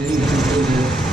Sim, sim.